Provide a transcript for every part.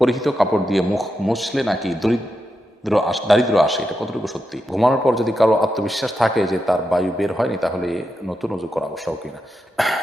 পরিহিত কাপড় দিয়ে মুখ মুছলে নাকি দরিদ্র দারিদ্র আসে, এটা কতটুকু সত্যি? ঘুমানোর পর যদি কারও আত্মবিশ্বাস থাকে যে তার বায়ু বের হয়নি, তাহলে নতুন উজু করা আবশ্যক কিনা?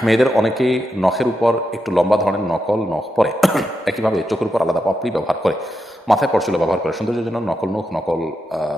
মেয়েদের অনেকেই নখের উপর একটু লম্বা ধরনের নকল নখ পরে, একইভাবে চোখের উপর আলাদা পাপড়ি ব্যবহার করে, মাথায় পরচুলা ব্যবহার করে। সৌন্দর্যের জন্য নকল নখ, নকল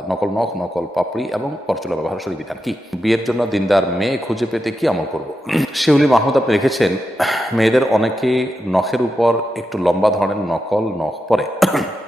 নকল নখ, নকল পাপড়ি এবং পরচুলা ব্যবহার সরি বিধান কি? বিয়ের জন্য দিনদার মেয়ে খুঁজে পেতে কি আমল করব? শিউলি মাহমুদ, আপনি লিখেছেন, মেয়েদের অনেকেই নখের উপর একটু লম্বা ধরনের নকল নখ পরে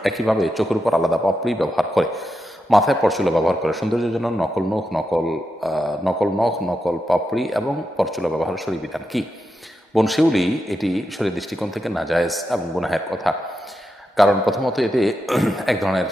একইভাবে চোখের উপর আলাদা পাপড়ি ব্যবহার করে মাথায় পরচুলা ব্যবহার করে সৌন্দর্যের জন্য নকল নখ নকল নকল নখ নকল পাপড়ি এবং পরচুলা ব্যবহার সরি বিধান কি? বনশিউলি এটি শরীর দৃষ্টিকোণ থেকে নাজায়েজ এবং গুনাহের কথা। কারণ প্রথমত এতে এক ধরনের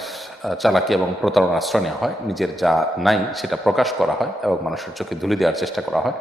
চালাকি এবং প্রতারণার আশ্রয় নেওয়া হয়। নিজের যা নাই সেটা প্রকাশ করা হয় এবং মানুষের চোখে ধুলি দেওয়ার চেষ্টা করা হয়।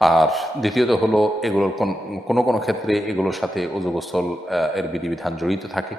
আর দ্বিতীয়ত হলো এগুলোর কোন- কোনো কোনো ক্ষেত্রে এগুলোর সাথে উজু গোসল আহ, এর বিধিবিধান জড়িত থাকে।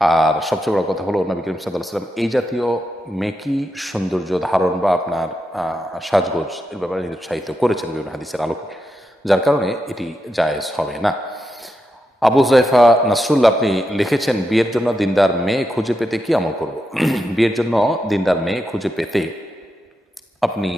আর সবচেয়ে বড় কথা হলো নবী করিম সাল্লাহ সাল্লাম এই জাতীয় মেকি সৌন্দর্য ধারণ বা আপনার সাজগোজ এর ব্যাপারে নিরুৎসাহিত করেছেন বিভিন্ন হাদিসের আলোকে, যার কারণে এটি জায়েজ হবে না। আবু জাইফা নাসরুল্লাহ আপনি লিখেছেন, বিয়ের জন্য দিনদার মেয়ে খুঁজে পেতে কি আমল করব? বিয়ের জন্য দিনদার মেয়ে খুঁজে পেতে আপনি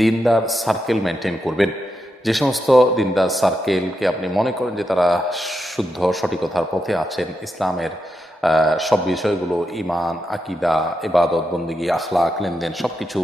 দিনদার সার্কেল মেনটেন করবেন। যে সমস্ত দিনদার সার্কেলকে আপনি মনে করেন যে তারা শুদ্ধ সঠিকতার পথে আছেন, ইসলামের সব বিষয়গুলো ইমান আকিদা এবাদত বন্দিগি, আখলাক, লেনদেন সব কিছু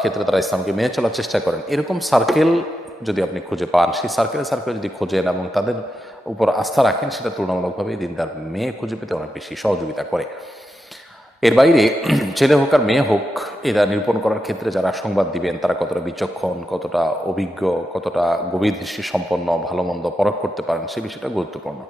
ক্ষেত্রে তারা ইসলামকে মেনে চলার চেষ্টা করেন। এরকম সার্কেল যদি আপনি খুঁজে পান, সেই সার্কেলে সার্কেল যদি খোঁজেন এবং তাদের উপর আস্থা রাখেন, সেটা তুলনামূলকভাবে দিনদার মেয়ে খুঁজে পেতে অনেক বেশি সহযোগিতা করে। এর বাইরে, ছেলে হোক আর মেয়ে হোক, এরা নিরূপণ করার ক্ষেত্রে যারা সংবাদ দিবেন, তারা কতটা বিচক্ষণ, কতটা অভিজ্ঞ, কতটা গভীর দৃষ্টি সম্পন্ন ভালো মন্দ পরখ করতে পারেন, সে বিষয়টা গুরুত্বপূর্ণ।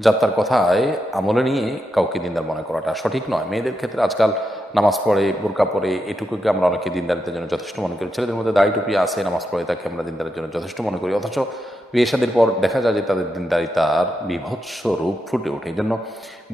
যাত্রার কথায় আমলে নিয়ে কাউকে দিনদার মনে করাটা সঠিক নয়। মেয়েদের ক্ষেত্রে আজকাল নামাজ পড়ে, বোরকা পড়ে এটুকুকে আমরা অনেকে দিনদারিতার জন্য যথেষ্ট মনে করি। ছেলেদের মধ্যে দাড়ি টুপি আছে, নামাজ পড়ে, তাকে আমরা দিনদারের জন্য যথেষ্ট মনে করি। অথচ বিয়েসাদের পর দেখা যায় যে তাদের দিনদারিতার বিভৎস রূপ ফুটে ওঠে। এই জন্য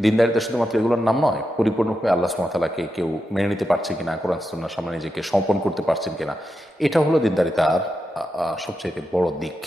দিনদারিতা শুধুমাত্র এগুলোর নাম নয় পরিপূর্ণভাবে আল্লাহ সুমাতালাকে কেউ মেনে নিতে পারছে কিনা, কোরআন সামনে নিজেকে সমর্পণ করতে পারছেন কিনা, এটা হলো দিনদারিতার সবচেয়ে বড় দিক।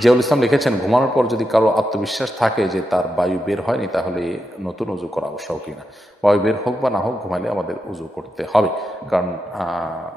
জিয়াউল ইসলাম লিখেছেন, ঘুমানোর পর যদি কারও আত্মবিশ্বাস থাকে যে তার বায়ু বের হয়নি, তাহলে নতুন উজু করা আবশ্যক কিনা? বায়ু বের হোক বা না হোক, ঘুমাইলে আমাদের উজু করতে হবে। কারণ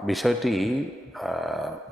বিষয়টি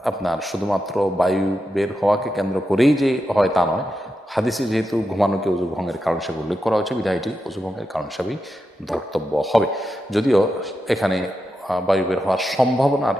আপনার শুধুমাত্র বায়ু বের হওয়াকে কেন্দ্র করেই যে হয় তা নয়। হাদিসে যেহেতু ঘুমানোকে উজু ভঙ্গের কারণ হিসেবে উল্লেখ করা হয়েছে, বিধায়টি উজু ভঙ্গের কারণ হিসাবেই ধর্তব্য হবে। যদিও এখানে বায়ু বের হওয়ার সম্ভাবনার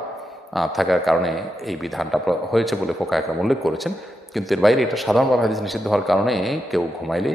থাকার কারণে এই বিধানটা হয়েছে বলে ফোকা একরাম উল্লেখ করেছেন। কিন্তু এর বাইরে এটা সাধারণভাবে হাদিস নিষিদ্ধ হওয়ার কারণে কেউ ঘুমাইলে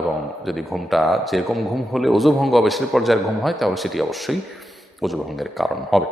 এবং যদি ঘুমটা যেরকম ঘুম হলে ওজুভঙ্গ হবে সে পর্যায়ের ঘুম হয়, তাহলে সেটি অবশ্যই ওজুভঙ্গের কারণ হবে।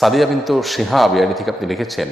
সাদিয়া বিন্তু সিহা বিয়ারি থেকে আপনি লিখেছেন,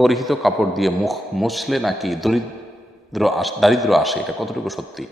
পরিহিত কাপড় দিয়ে মুখ মুছলে নাকি দরিদ্র দারিদ্র আসে? এটা কতটুকু সত্যি?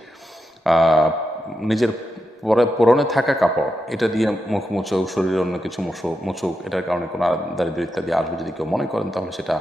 নিজের পরে পরনে থাকা কাপড়, এটা দিয়ে মুখ মুচুক শরীরে অন্য কিছু মুছো মুচুক, এটার কারণে কোনো দারিদ্র ইত্যাদি আসবে যদি কেউ মনে করেন, তাহলে সেটা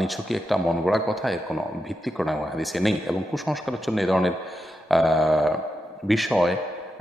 নিছকই একটা মন গড়া কথা, এর কোনো ভিত্তি কোনো হাদিসে নেই। এবং কুসংস্কারের জন্য এই ধরনের বিষয়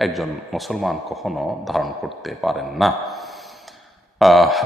একজন মুসলমান কখনো ধারণ করতে পারেন না।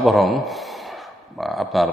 বরং, আপনার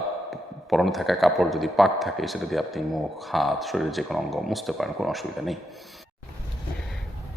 পরনে থাকা কাপড় যদি পাক থাকে, সেটা দিয়ে আপনি মুখ, হাত, শরীরের যে কোনো অঙ্গ মুছতে পারেন, কোনো অসুবিধা নেই।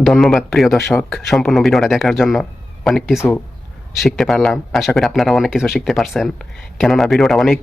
ধন্যবাদ, প্রিয় দর্শক। সম্পূর্ণ ভিডিওটা দেখার জন্য অনেক কিছু শিখতে পারলাম। আশা করি আপনারা অনেক কিছু শিখতে পারছেন। কেননা ভিডিওটা অনেক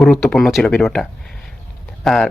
গুরুত্বপূর্ণ ছিল ভিডিওটা। আর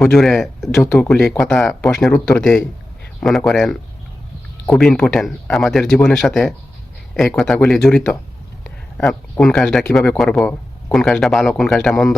হুজুরে যতগুলি কথা প্রশ্নের উত্তর দেয় মনে করেন খুবই ইম্পর্টেন্ট আমাদের জীবনের সাথে এই কথাগুলি জড়িত। কোন কাজটা কীভাবে করব, কোন কাজটা ভালো, কোন কাজটা মন্দ,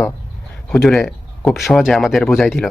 হুজুরে খুব সহজে আমাদের বুঝাই দিল।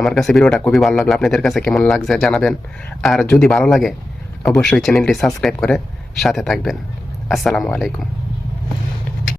আমার কাছে ভিডিওটা খুবই ভালো লাগল। আপনাদের কাছে কেমন লাগছে জানাবেন। আর যদি ভালো লাগে, অবশ্যই চ্যানেলটি সাবস্ক্রাইব করে সাথে থাকবেন। আসসালামু আলাইকুম।